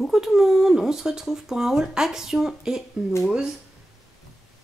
Coucou tout le monde, on se retrouve pour un haul Action et Nose.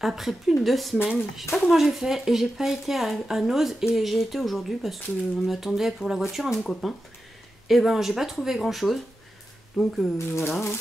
Après plus de deux semaines, je sais pas comment j'ai fait et j'ai pas été à, Nose et j'ai été aujourd'hui parce qu'on attendait pour la voiture à mon copain. Et ben j'ai pas trouvé grand chose. Donc euh, voilà. hein.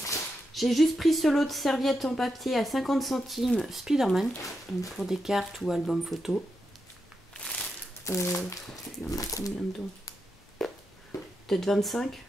J'ai juste pris ce lot de serviettes en papier à 50 centimes Spiderman. Donc pour des cartes ou albums photos. Euh, il y en a combien dedans? Peut-être 25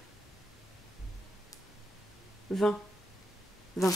20. 20.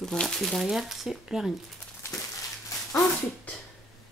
Donc voilà, et derrière c'est l'araignée. Ensuite,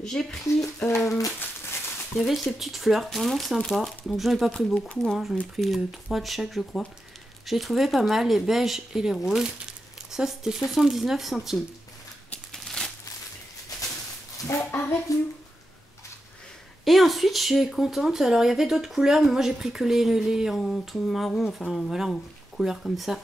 j'ai pris. euh, il y avait ces petites fleurs, vraiment sympa. Donc j'en ai pas pris beaucoup, hein, j'en ai pris euh, 3 de chaque, je crois. J'ai trouvé pas mal les beiges et les roses. Ça c'était 79 centimes. Eh, arrête-nous! Et ensuite, je suis contente. Alors, il y avait d'autres couleurs, mais moi j'ai pris que les, les, les en ton marron, enfin voilà, en couleur comme ça.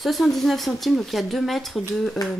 79 centimes, donc il y a 2 mètres de, euh,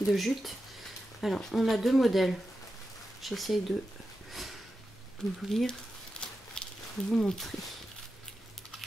de jute. Alors, on a deux modèles. J'essaye de d'ouvrir pour vous montrer.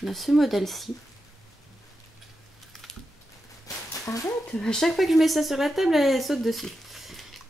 On a ce modèle-ci. Arrête À chaque fois que je mets ça sur la table, elle saute dessus.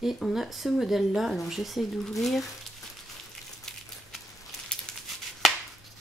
Et on a ce modèle-là. Alors, j'essaye d'ouvrir.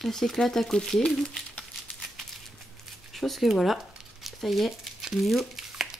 Elle s'éclate à côté. Je pense que voilà, ça y est, mieux.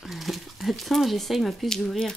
Attends, j'essaye ma puce d'ouvrir.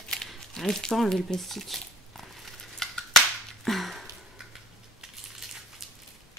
J'arrive pas à enlever le plastique.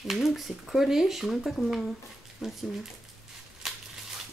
Et donc c'est collé, je sais même pas comment. Mieux.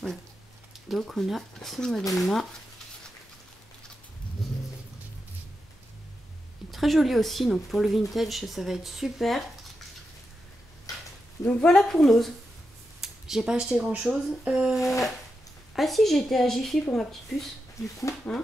Voilà. Donc on a ce modèle-là. Très joli aussi, donc pour le vintage, ça va être super. Donc voilà pour Nose. J'ai pas acheté grand chose. Ah si, j'ai été à Jiffy pour ma petite puce, du coup, hein.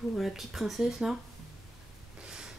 Pour la petite princesse là.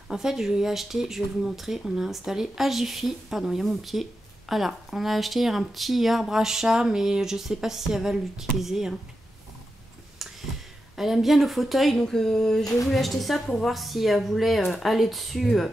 En fait, je ai acheté, je vais vous montrer, on a installé à Jiffy, pardon, il y a mon pied. Voilà, on a acheté un petit arbre à chat, mais je sais pas si elle va l'utiliser. hein. Elle aime bien le fauteuil, donc euh, j'ai voulu acheter ça pour voir si elle voulait euh, aller dessus euh,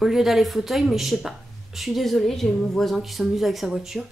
au lieu d'aller fauteuil, mais je sais pas. Je suis désolée, j'ai mon voisin qui s'amuse avec sa voiture.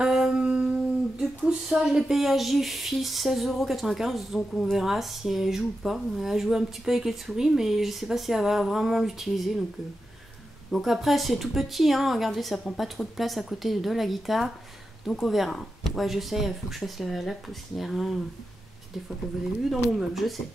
Euh, du coup, ça, je l'ai payé à Jiffy 16,95€, donc on verra si elle joue ou pas. Elle joue un petit peu avec les souris, mais je sais pas si elle va vraiment l'utiliser. Donc, euh, donc après, c'est tout petit, hein. regardez, ça prend pas trop de place à côté de la guitare. Donc on verra. Ouais, je sais, il faut que je fasse la, poussière. hein. C'est des fois que vous avez vu dans mon meuble, je sais.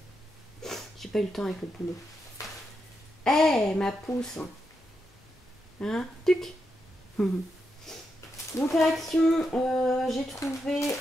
J'ai pas eu le temps avec le boulot. Eh, ma pousse Hein Tuc Donc à Action, euh, j'ai trouvé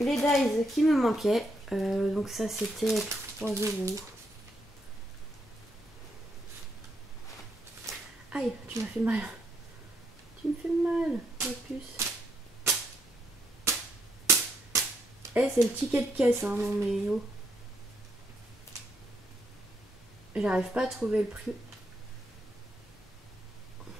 les dies qui me manquaient. Euh, donc ça c'était 3 euros. Aïe, tu m'as fait mal. Tu me fais mal, la puce. Eh, c'est le ticket de caisse, hein, non mais oh. J'arrive pas à trouver le prix.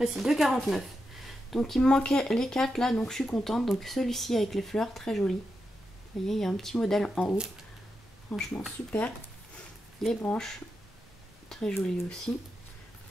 Ah, c'est 2,49. Donc il me manquait les quatre là, donc je suis contente. Donc celui-ci avec les fleurs, très joli. Vous voyez, il y a un petit modèle en haut. Franchement, super. Les branches, très joli aussi.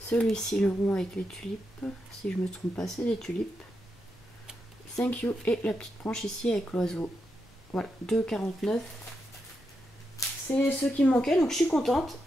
Celui-ci, le rond avec les tulipes. Si je me trompe pas, c'est des tulipes. Thank you. Et la petite branche ici avec l'oiseau. Voilà, 2,49. C'est ce qui me manquait, donc je suis contente.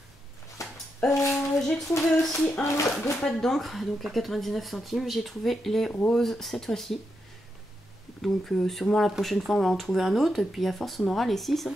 Euh, j'ai trouvé aussi un lot de pâte d'encre, donc à 99 centimes. J'ai trouvé les roses cette fois-ci. Donc euh, sûrement la prochaine fois on va en trouver un autre, et puis à force on aura les 6.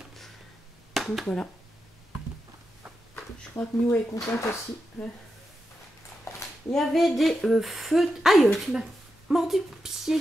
Donc voilà. Je crois que Miou est contente aussi. Ouais. Il y avait des euh, feux... Aïe, tu m'as mordu pied.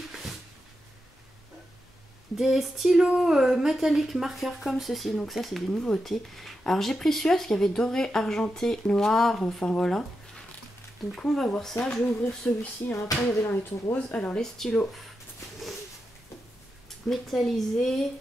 Des stylos euh, métalliques marqueurs comme ceci. Donc ça, c'est des nouveautés. Alors j'ai pris celui-là parce qu'il y avait doré, argenté, noir. Enfin voilà. Donc on va voir ça. Je vais ouvrir celui-ci. hein. Après, il y avait dans les tons roses. Alors les stylos métallisés.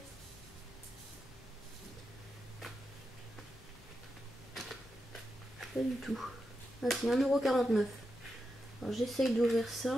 Pas du tout. Ah c'est 1,49€. Alors j'essaye d'ouvrir ça.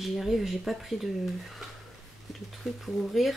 J'y arrive. J'ai pas pris de, de truc pour ouvrir.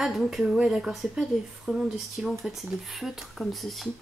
Ah donc euh, ouais d'accord, c'est pas des, vraiment des stylos en fait, c'est des feutres comme ceci.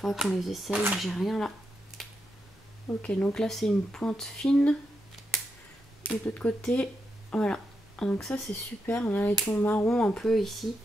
Faudra qu'on les essaye, j'ai rien là. Ok, donc là c'est une pointe fine. Et de l'autre côté, voilà. Ah, donc ça c'est super, on a les tons marron un peu ici.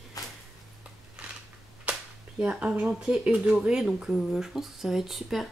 Il y a argenté et doré, donc euh, je pense que ça va être super.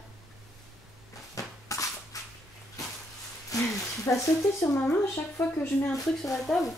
Tu vas sauter sur ma main à chaque fois que je mets un truc sur la table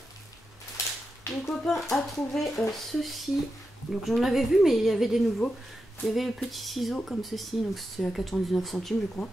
mon copain a trouvé euh, ceci. Donc j'en avais vu, mais il y avait des nouveaux. Il y avait le petit ciseau comme ceci, donc c'est à 99 centimes, je crois.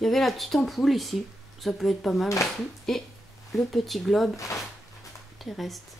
Il y avait la petite ampoule ici, ça peut être pas mal aussi. Et le petit globe terrestre.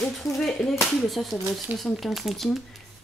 J'ai trouvé les fils, ça, ça doit être 75 centimes.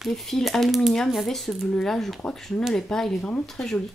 Les fils aluminium, il y avait ce bleu là, je crois que je ne l'ai pas, il est vraiment très joli.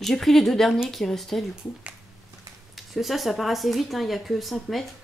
J'ai pris les deux derniers qui restaient du coup que ça, ça part assez vite, hein, il n'y a que 5 mètres.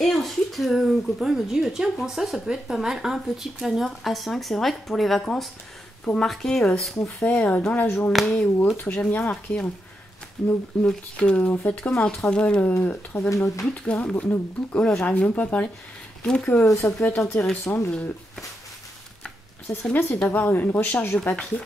Et ensuite, euh, mon copain me dit, tiens, prends ça, ça peut être pas mal, un petit planeur A5. C'est vrai que pour les vacances, pour marquer euh, ce qu'on fait euh, dans la journée ou autre, j'aime bien marquer nos, petites, en fait, comme un travel, travel notebook, hein, notebook. Oh là, j'arrive même pas à parler. Donc, ça peut être intéressant de... Ça serait bien, c'est d'avoir une recharge de papier.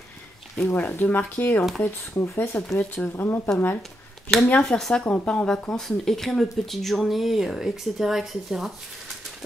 Et voilà, de marquer en fait ce qu'on fait, ça peut être vraiment pas mal. J'aime bien faire ça quand on part en vacances, écrire notre petite journée, etc. Euh, etc.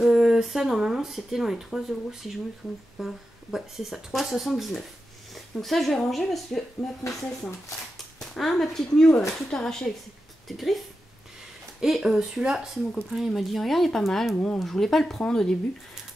Euh, ça, normalement, c'était dans les 3 euros si je me trompe pas. Ouais, c'est ça, 3,79. Donc ça, je vais ranger parce que ma princesse, hein, hein ma petite Mew, a tout arraché avec ses petites griffes. Et euh, celui-là, c'est mon copain, il m'a dit, regarde, il est pas mal. Bon, je voulais pas le prendre au début,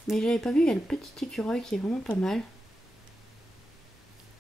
mais j'avais pas vu, il y a le petit écureuil qui est vraiment pas mal.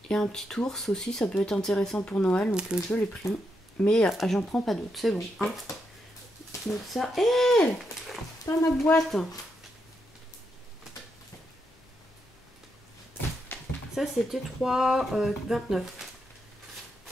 Il y a un petit ours aussi, ça peut être intéressant pour Noël, donc euh, je l'ai pris. Mais euh, j'en prends pas d'autres, c'est bon. Hein. Donc ça... Hé Pas ma boîte Ça c'était 3,29.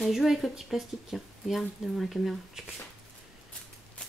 Elle joue avec le petit plastique, tiens. Regarde devant la caméra.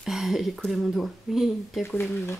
J'ai collé mon doigt. Oui, t'as collé mon doigt.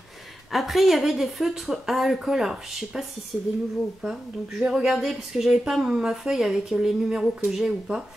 Après, il y avait des feutres à alcool. Alors, je sais pas si c'est des nouveaux ou pas. Donc, je vais regarder parce que j'avais pas ma feuille avec les numéros que j'ai ou pas.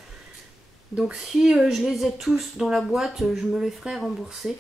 Donc, si euh, je les ai tous dans la boîte, euh, je me les ferai rembourser.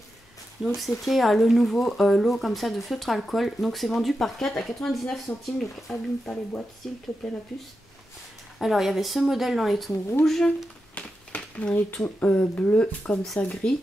Donc, c'était euh, le nouveau lot comme ça de feutre alcool. Donc, c'est vendu par 4 à 99 centimes. Donc, abîme pas les boîtes, s'il te plaît, ma puce. Alors, il y avait ce modèle dans les tons rouges. Dans les tons bleus, comme ça, gris.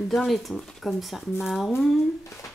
dans les tons comme ça, marron.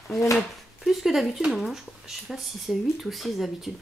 Il y en a plus que d'habitude, non, je, je sais pas si c'est 8 ou 6 d'habitude.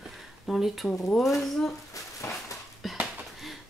Dans les tons roses,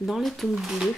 dans les tons bleus,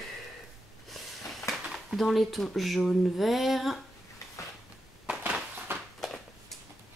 dans les tons jaune, vert,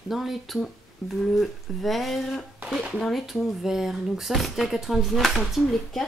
dans les tons bleu, vert et dans les tons verts. Donc ça c'était à 99 centimes les 4.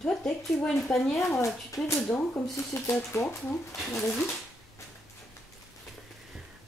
Toi, dès que tu vois une panière, euh, tu te mets dedans comme si c'était à toi. Hein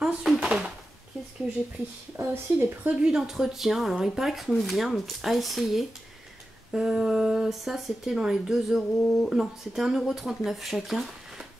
Ensuite, qu'est-ce que j'ai pris? Euh, Aussi des produits d'entretien. Alors, il paraît qu'ils sont bien, donc à essayer. Euh, ça, c'était dans les 2 euros. Non, c'était 1,39€ chacun.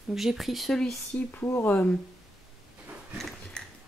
Donc, j'ai pris celui-ci pour,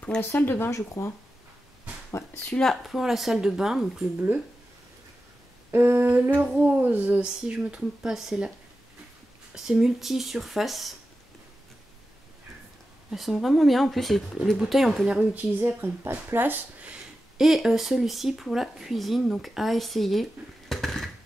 pour la salle de bain, je crois. Ouais, celui-là pour la salle de bain, donc le bleu. Euh, le rose, si je me trompe pas, c'est là. C'est multi-surface. Elles sont vraiment bien. En plus, les bouteilles, on peut les réutiliser, elles prennent pas de place. Et euh, celui-ci pour la cuisine, donc à essayer.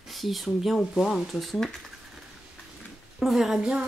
S'ils sont bien ou pas, hein, de toute façon. On verra bien.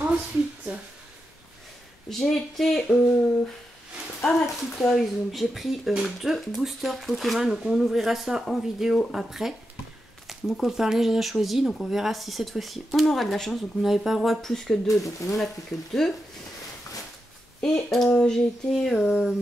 Ensuite, j'ai été... à ma petite toys. Donc j'ai pris euh, deux boosters Pokémon. Donc on ouvrira ça en vidéo après. Mon copain les a choisi. Donc on verra si cette fois-ci on aura de la chance. Donc on n'avait pas le droit plus que deux. Donc on en a plus que deux. Et euh, j'ai été... Euh,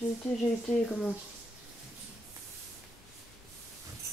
j'ai été... J'ai été... Comment?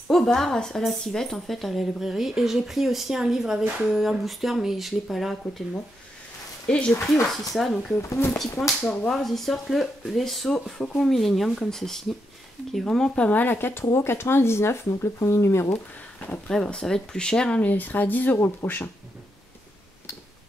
Au bar à la civette en fait à la librairie et j'ai pris aussi un livre avec un booster mais je l'ai pas là à côté de moi et j'ai pris aussi ça, donc euh, pour mon petit coin Star Wars, ils sortent le vaisseau Faucon Millennium comme ceci, qui est vraiment pas mal, à 4,99€, donc le premier numéro. Après, ça va être plus cher, hein, mais il sera à 10€ le prochain.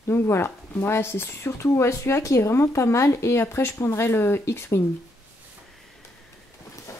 Donc voilà, moi c'est surtout celui-là qui est vraiment pas mal et après je prendrai le X-Wing.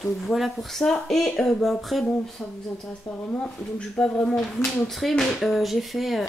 Donc voilà pour ça. Et euh, bah, après, bon, ça vous intéresse pas vraiment. Donc je vais pas vraiment vous montrer, mais euh, j'ai fait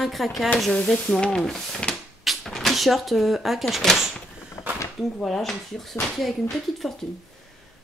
un craquage vêtements, t-shirt à cache-cache. Donc voilà, je suis ressortie avec une petite fortune.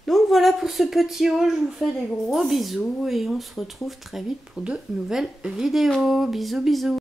Donc voilà pour ce petit haul, je vous fais des gros bisous et on se retrouve très vite pour de nouvelles vidéos. Bisous bisous